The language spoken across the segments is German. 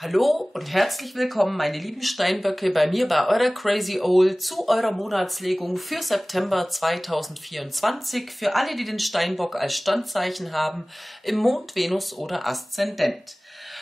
Hallo und herzlich willkommen, meine lieben Steinböcke, bei mir bei eurer Crazy Owl zu eurer Monatslegung für September 2024 für alle, die den Steinbock als Standzeichen haben, im Mond, Venus oder Aszendent.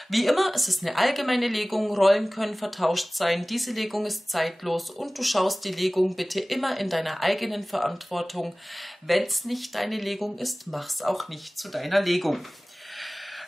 Wie immer, es ist eine allgemeine Legung, Rollen können vertauscht sein, diese Legung ist zeitlos und du schaust die Legung bitte immer in deiner eigenen Verantwortung. Wenn es nicht deine Legung ist, mach's auch nicht zu deiner Legung.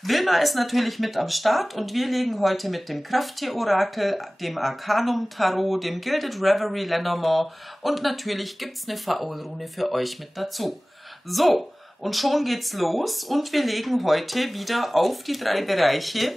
Wilma ist natürlich mit am Start und wir legen heute mit dem Krafttier-Orakel, dem Arcanum Tarot, dem Gilded Reverie Lenormand und natürlich gibt es eine Faol-Rune für euch mit dazu. So, und schon geht's los und wir legen heute wieder auf die drei Bereiche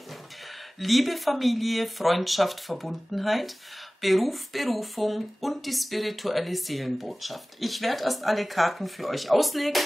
Liebe, Familie, Freundschaft, Verbundenheit, Beruf, Berufung und die spirituelle Seelenbotschaft. Ich werde erst alle Karten für euch auslegen,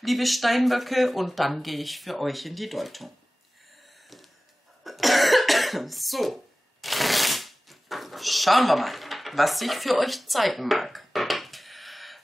liebe Steinböcke, und dann gehe ich für euch in die Deutung. So, schauen wir mal, was sich für euch zeigen mag.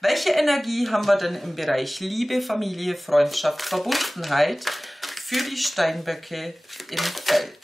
Welche Energie haben wir denn im Bereich Liebe, Familie, Freundschaft, Verbundenheit für die Steinböcke im Feld?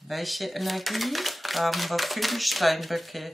Welche Energie haben wir für die Steinböcke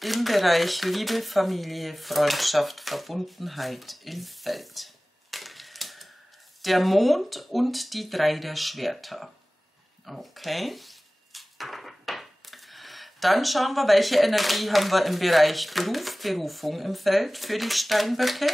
im Bereich Liebe, Familie, Freundschaft, Verbundenheit im Feld? Der Mond und die drei der Schwerter. Okay. Dann schauen wir, welche Energie haben wir im Bereich Beruf, Berufung im Feld für die Steinböcke.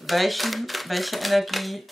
Welchen, welche Energie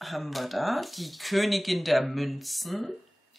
haben wir da? Die Königin der Münzen.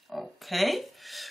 Okay.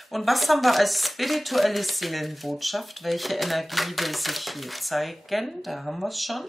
Und was haben wir als spirituelle Seelenbotschaft? Welche Energie will sich hier zeigen? Da haben wir es schon.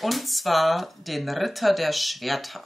Und zwar den Ritter der Schwerter.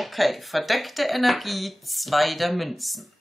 Okay, verdeckte Energie, zwei der Münzen.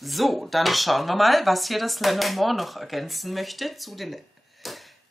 So, dann schauen wir mal, was hier das Lenormand noch ergänzen möchte zu den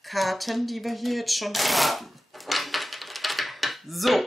Karten, die wir hier jetzt schon haben. So,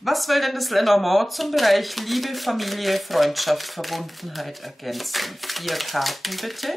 was will denn das Lenormand zum Bereich Liebe, Familie, Freundschaft, Verbundenheit ergänzen? Vier Karten bitte.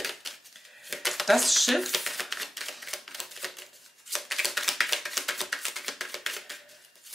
Das Schiff,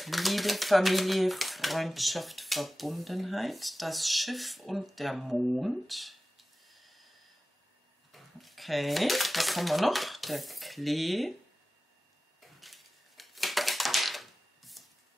Liebe, Familie, Freundschaft, Verbundenheit, das Schiff und der Mond. Okay, was haben wir noch? Der Klee.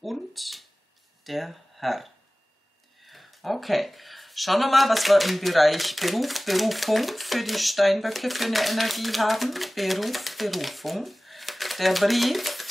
Und der Herr. Okay, schauen wir mal, was wir im Bereich Beruf, Berufung für die Steinböcke für eine Energie haben. Beruf, Berufung. Der Brief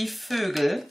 die Vögel.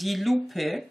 Die Lupe.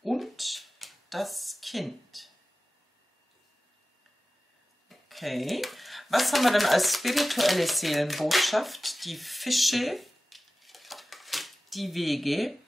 Und das Kind. Okay. Was haben wir denn als spirituelle Seelenbotschaft? Die Fische, die Wege,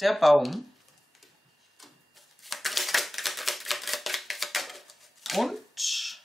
der Baum und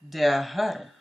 der Herr.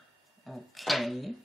Okay.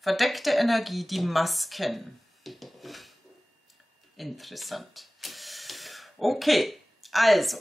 Verdeckte Energie, die Masken. Interessant. Okay, also,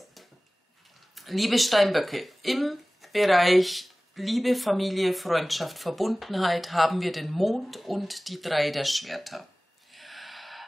liebe Steinböcke, im Bereich Liebe, Familie, Freundschaft, Verbundenheit haben wir den Mond und die drei der Schwerter.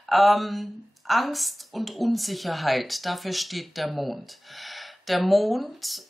Ähm, Angst und Unsicherheit, dafür steht der Mond. Der Mond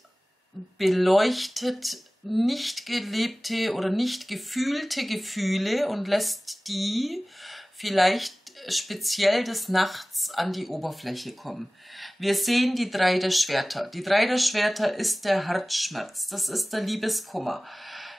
beleuchtet nicht gelebte oder nicht gefühlte Gefühle und lässt die vielleicht speziell des Nachts an die Oberfläche kommen. Wir sehen die drei der Schwerter. Die drei der Schwerter ist der Herzschmerz, das ist der Liebeskummer.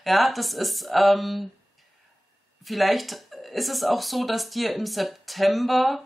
Ja, das ist, ähm, vielleicht ist es auch so, dass dir im September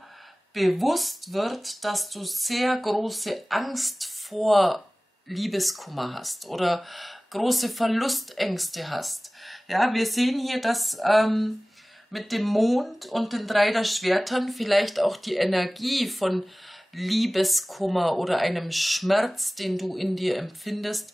bewusst wird, dass du sehr große Angst vor Liebeskummer hast oder große Verlustängste hast. Ja, wir sehen hier, dass ähm, mit dem Mond und den drei der Schwertern vielleicht auch die Energie von Liebeskummer oder einem Schmerz, den du in dir empfindest,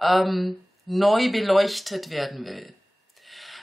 ähm, neu beleuchtet werden will.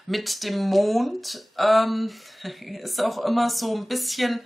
Mit dem Mond ähm, ist auch immer so ein bisschen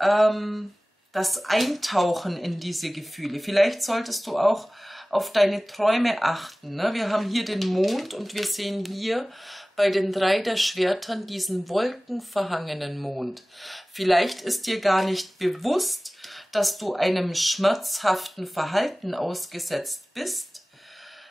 ähm, das Eintauchen in diese Gefühle. Vielleicht solltest du auch auf deine Träume achten. Ne? Wir haben hier den Mond und wir sehen hier bei den drei der Schwertern diesen wolkenverhangenen Mond. Vielleicht ist dir gar nicht bewusst, dass du einem schmerzhaften Verhalten ausgesetzt bist.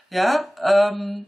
Ja, ähm,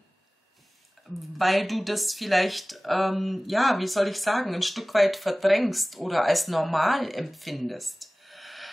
weil du das vielleicht, ähm, ja, wie soll ich sagen, ein Stück weit verdrängst oder als normal empfindest.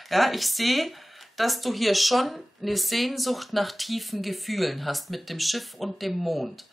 Ja, ich sehe, dass du hier schon eine Sehnsucht nach tiefen Gefühlen hast mit dem Schiff und dem Mond.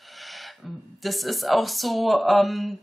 Das ist auch so, ähm,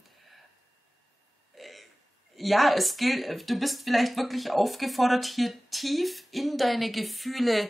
ja, es gilt, du bist vielleicht wirklich aufgefordert, hier tief in deine Gefühle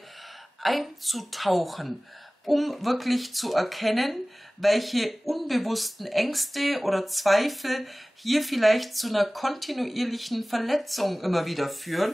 einzutauchen, um wirklich zu erkennen, welche unbewussten Ängste oder Zweifel hier vielleicht zu einer kontinuierlichen Verletzung immer wieder führen.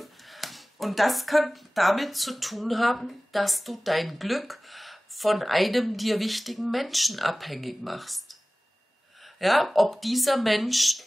Und das kann damit zu tun haben, dass du dein Glück von einem dir wichtigen Menschen abhängig machst. Ja, ob dieser Mensch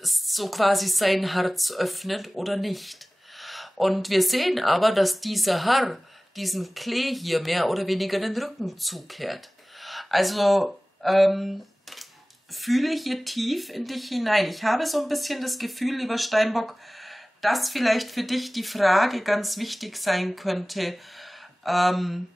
so quasi sein Herz öffnet oder nicht. Und wir sehen aber, dass dieser Herr diesem Klee hier mehr oder weniger den Rücken zukehrt. Also ähm, fühle hier tief in dich hinein. Ich habe so ein bisschen das Gefühl, lieber Steinbock, dass vielleicht für dich die Frage ganz wichtig sein könnte, ähm,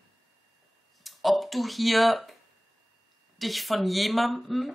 ob du hier dich von jemandem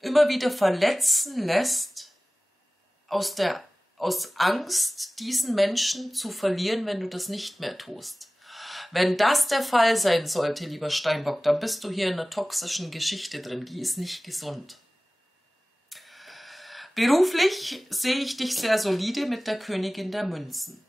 immer wieder verletzen lässt, aus, der, aus Angst, diesen Menschen zu verlieren, wenn du das nicht mehr tust. Wenn das der Fall sein sollte, lieber Steinbock, dann bist du hier in einer toxischen Geschichte drin, die ist nicht gesund. Beruflich sehe ich dich sehr solide mit der Königin der Münzen.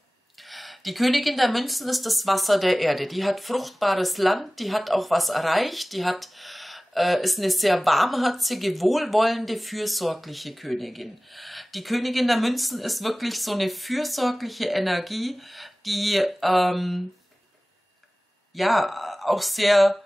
Die Königin der Münzen ist das Wasser der Erde. Die hat fruchtbares Land, die hat auch was erreicht, die hat, äh, ist eine sehr warmherzige, wohlwollende, fürsorgliche Königin. Die Königin der Münzen ist wirklich so eine fürsorgliche Energie, die ähm, ja auch sehr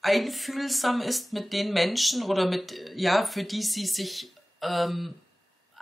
einfühlsam ist mit den Menschen oder mit, ja, für die sie sich ähm,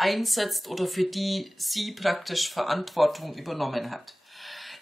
einsetzt oder für die sie praktisch Verantwortung übernommen hat.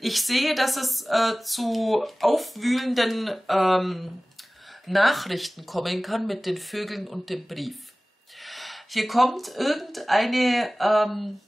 Ich sehe, dass es äh, zu aufwühlenden ähm, Nachrichten kommen kann mit den Vögeln und dem Brief. Hier kommt irgendeine, ähm,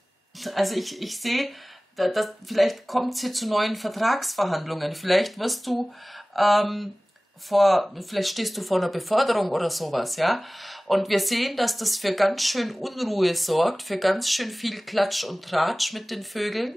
also ich, ich sehe, da, das, vielleicht kommt es hier zu neuen Vertragsverhandlungen. Vielleicht wirst du ähm, vor, vielleicht stehst du vor einer Beförderung oder sowas, ja. Und wir sehen, dass das für ganz schön Unruhe sorgt, für ganz schön viel Klatsch und Tratsch mit den Vögeln.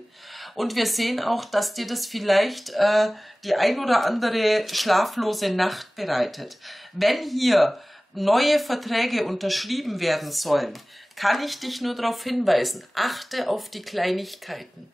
Und wir sehen auch, dass dir das vielleicht äh, die ein oder andere schlaflose Nacht bereitet. Wenn hier neue Verträge unterschrieben werden sollen, kann ich dich nur darauf hinweisen, achte auf die Kleinigkeiten.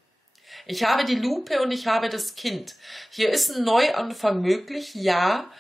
Ich habe die Lupe und ich habe das Kind. Hier ist ein Neuanfang möglich, ja,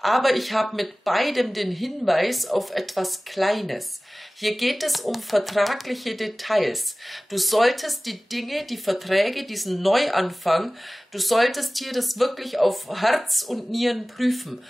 aber ich habe mit beidem den Hinweis auf etwas Kleines. Hier geht es um vertragliche Details. Du solltest die Dinge, die Verträge, diesen Neuanfang, du solltest hier das wirklich auf Herz und Nieren prüfen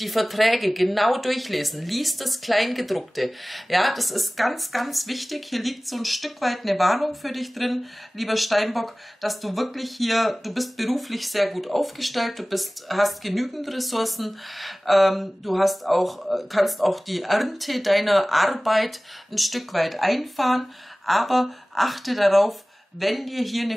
die Verträge genau durchlesen. Lies das Kleingedruckte. Ja, das ist ganz, ganz wichtig. Hier liegt so ein Stück weit eine Warnung für dich drin, lieber Steinbock, dass du wirklich hier, du bist beruflich sehr gut aufgestellt, du bist, hast genügend Ressourcen, ähm, du hast auch, äh, kannst auch die Ernte deiner Arbeit ein Stück weit einfahren, aber achte darauf, wenn dir hier eine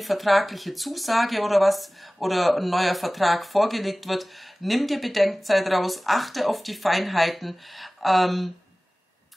vertragliche Zusage oder was oder ein neuer Vertrag vorgelegt wird, nimm dir Bedenkzeit raus, achte auf die Feinheiten, ähm,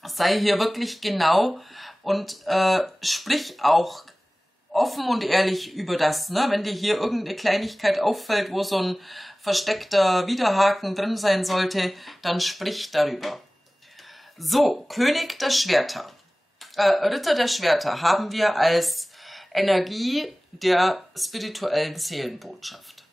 sei hier wirklich genau und äh, sprich auch offen und ehrlich über das. Ne? Wenn dir hier irgendeine Kleinigkeit auffällt, wo so ein versteckter Widerhaken drin sein sollte, dann sprich darüber. So, König der Schwerter, äh, Ritter der Schwerter haben wir als Energie der spirituellen Seelenbotschaft.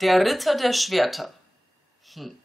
Der Ritter der Schwerter. Hm.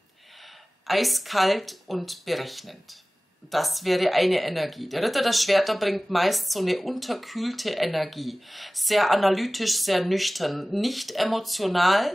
Eiskalt und berechnend. Das wäre eine Energie. Der Ritter der Schwerter bringt meist so eine unterkühlte Energie. Sehr analytisch, sehr nüchtern. Nicht emotional,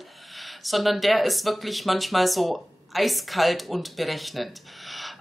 sondern der ist wirklich manchmal so eiskalt und berechnend.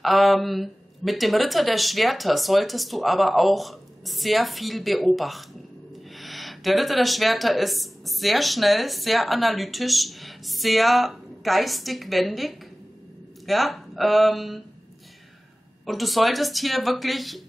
Ähm, mit dem Ritter der Schwerter solltest du aber auch sehr viel beobachten. Der Ritter der Schwerter ist sehr schnell, sehr analytisch, sehr geistig wendig. Ja, ähm, und du solltest hier wirklich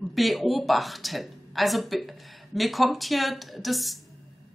beobachten. Also be mir kommt hier das,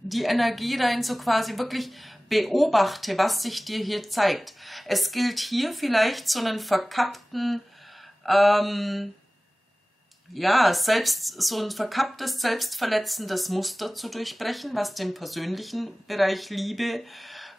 die Energie rein, so quasi wirklich beobachte, was sich dir hier zeigt. Es gilt hier vielleicht so einen verkappten, ähm, ja, selbst so ein verkapptes, selbstverletzendes Muster zu durchbrechen, was den persönlichen Bereich Liebe,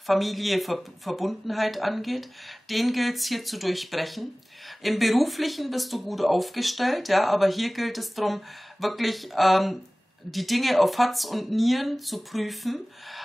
Familie, Ver Verbundenheit angeht. Den gilt es hier zu durchbrechen. Im Beruflichen bist du gut aufgestellt, ja, aber hier gilt es darum, wirklich ähm, die Dinge auf Herz und Nieren zu prüfen,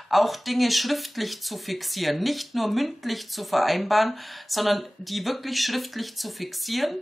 auch Dinge schriftlich zu fixieren, nicht nur mündlich zu vereinbaren, sondern die wirklich schriftlich zu fixieren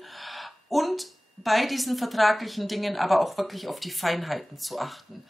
und bei diesen vertraglichen Dingen aber auch wirklich auf die Feinheiten zu achten.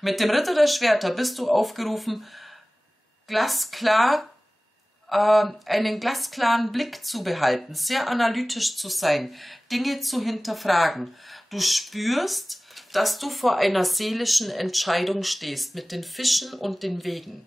Mit dem Ritter der Schwerter bist du aufgerufen, glasklar äh, einen glasklaren Blick zu behalten, sehr analytisch zu sein, Dinge zu hinterfragen. Du spürst, dass du vor einer seelischen Entscheidung stehst mit den Fischen und den Wegen.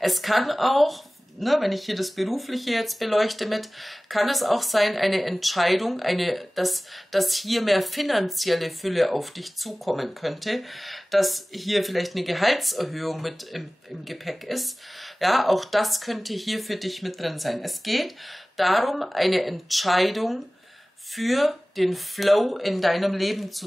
Es kann auch, ne, wenn ich hier das Berufliche jetzt beleuchte mit, kann es auch sein, eine Entscheidung, eine, dass, dass hier mehr finanzielle Fülle auf dich zukommen könnte, dass hier vielleicht eine Gehaltserhöhung mit im, im Gepäck ist. Ja, auch das könnte hier für dich mit drin sein. Es geht darum, eine Entscheidung für den Flow in deinem Leben zu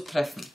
treffen.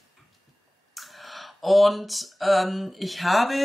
Und ähm, ich habe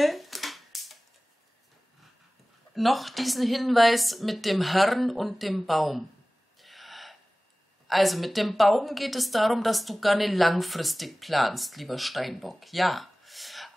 noch diesen Hinweis mit dem Herrn und dem Baum. Also mit dem Baum geht es darum, dass du gerne langfristig planst, lieber Steinbock. Ja.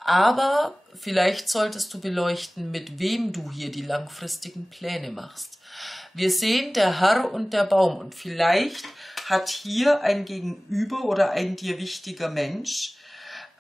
Aber vielleicht solltest du beleuchten, mit wem du hier die langfristigen Pläne machst. Wir sehen der Herr und der Baum und vielleicht hat hier ein Gegenüber oder ein dir wichtiger Mensch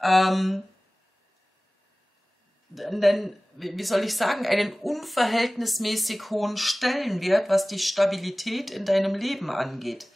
ähm, einen, wie soll ich sagen, einen unverhältnismäßig hohen Stellenwert, was die Stabilität in deinem Leben angeht.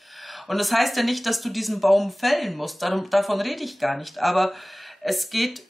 Und das heißt ja nicht, dass du diesen Baum fällen musst, darum, davon rede ich gar nicht, aber es geht,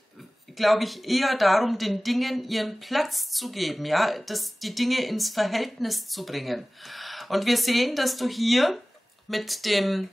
glaube ich, eher darum, den Dingen ihren Platz zu geben, ja, das, die Dinge ins Verhältnis zu bringen. Und wir sehen, dass du hier mit dem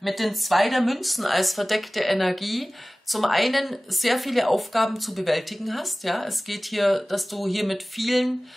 mit den zwei der Münzen als verdeckte Energie zum einen sehr viele Aufgaben zu bewältigen hast. Ja, es geht hier, dass du hier mit vielen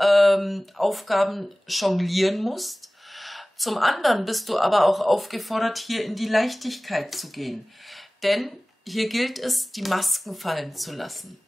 ähm, Aufgaben jonglieren musst. Zum anderen bist du aber auch aufgefordert, hier in die Leichtigkeit zu gehen. Denn hier gilt es, die Masken fallen zu lassen.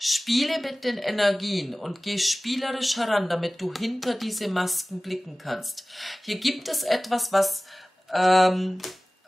Spiele mit den Energien und geh spielerisch heran, damit du hinter diese Masken blicken kannst. Hier gibt es etwas, was ähm,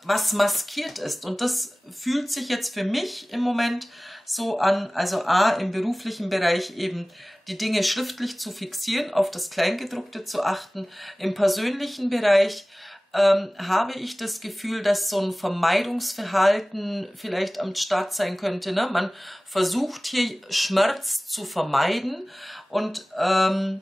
was maskiert ist. Und das fühlt sich jetzt für mich im Moment so an, also A, im beruflichen Bereich eben die Dinge schriftlich zu fixieren, auf das Kleingedruckte zu achten. Im persönlichen Bereich ähm, habe ich das Gefühl, dass so ein Vermeidungsverhalten vielleicht am Start sein könnte. Ne? Man versucht hier Schmerz zu vermeiden und ähm,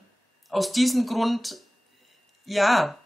aus diesem Grund, ja,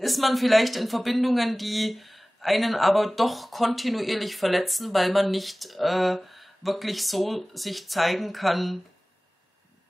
ist man vielleicht in Verbindungen, die einen aber doch kontinuierlich verletzen, weil man nicht äh, wirklich so sich zeigen kann,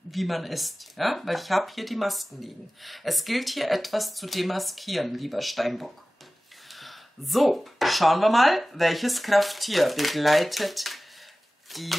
wie man ist. Ja? Weil ich habe hier die Masken liegen. Es gilt hier etwas zu demaskieren, lieber Steinbock. So, schauen wir mal, welches Krafttier begleitet die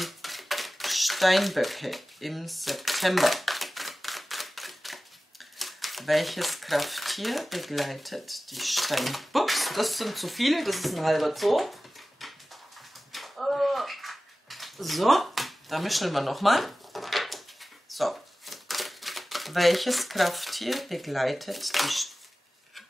Steinböcke im September. Welches Krafttier begleitet die Steinbuchs? Das sind zu viele, das ist ein halber Zoo. So, da mischen wir nochmal. So. Welches Krafttier begleitet die... St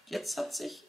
Jetzt hat sich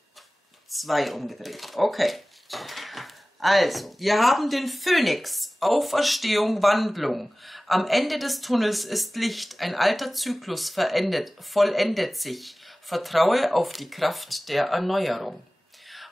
zwei umgedreht. Okay. Also, wir haben den Phönix, Auferstehung, Wandlung. Am Ende des Tunnels ist Licht, ein alter Zyklus verendet, vollendet sich. Vertraue auf die Kraft der Erneuerung.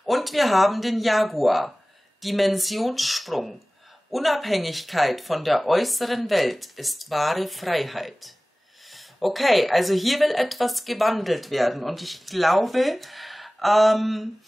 Und wir haben den Jaguar, Dimensionssprung. Unabhängigkeit von der äußeren Welt ist wahre Freiheit. Okay, also hier will etwas gewandelt werden und ich glaube, ähm,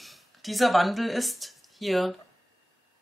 dieser Wandel ist hier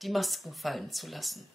die Masken fallen zu lassen.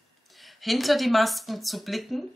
Hinter die Masken zu blicken,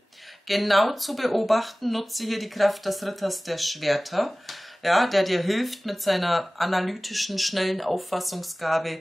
genau zu beobachten, nutze hier die Kraft des Ritters der Schwerter, ja, der dir hilft mit seiner analytischen, schnellen Auffassungsgabe,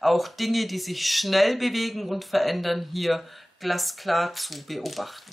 auch Dinge, die sich schnell bewegen und verändern, hier glasklar zu beobachten.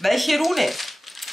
Welche Rune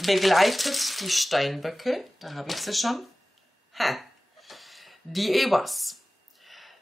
begleitet die Steinböcke? Da habe ich sie schon. Ha. Die Ewas.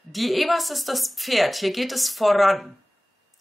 Die Ewas ist das Pferd. Hier geht es voran.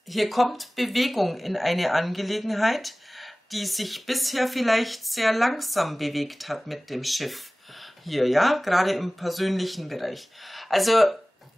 Hier kommt Bewegung in eine Angelegenheit, die sich bisher vielleicht sehr langsam bewegt hat mit dem Schiff. Hier, ja, gerade im persönlichen Bereich. Also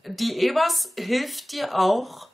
die Ewas hilft dir auch,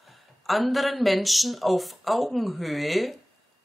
anderen Menschen auf Augenhöhe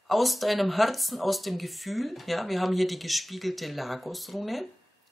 aus deinem Herzen, aus dem Gefühl, ja, wir haben hier die gespiegelte Lagos-Rune,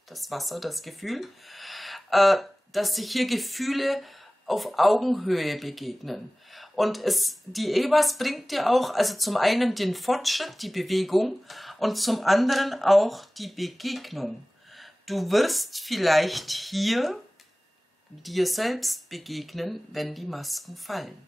das Wasser, das Gefühl, äh, dass sich hier Gefühle auf Augenhöhe begegnen. Und es, die EBAS bringt dir auch, also zum einen den Fortschritt, die Bewegung und zum anderen auch die Begegnung. Du wirst vielleicht hier dir selbst begegnen, wenn die Masken fallen.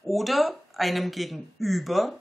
Oder einem Gegenüber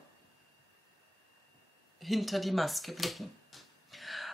hinter die Maske blicken.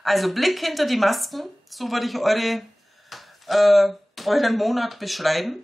Also Blick hinter die Masken, so würde ich eure äh, euren Monat beschreiben.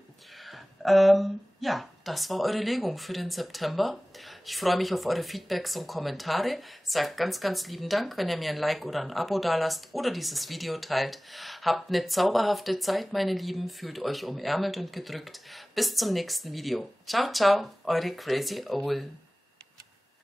Ähm, ja, das war eure Legung für den September. Ich freue mich auf eure Feedbacks und Kommentare. Sagt ganz, ganz lieben Dank, wenn ihr mir ein Like oder ein Abo dalasst oder dieses Video teilt. Habt eine zauberhafte Zeit, meine Lieben. Fühlt euch umärmelt und gedrückt. Bis zum nächsten Video. Ciao, ciao, eure Crazy Owl.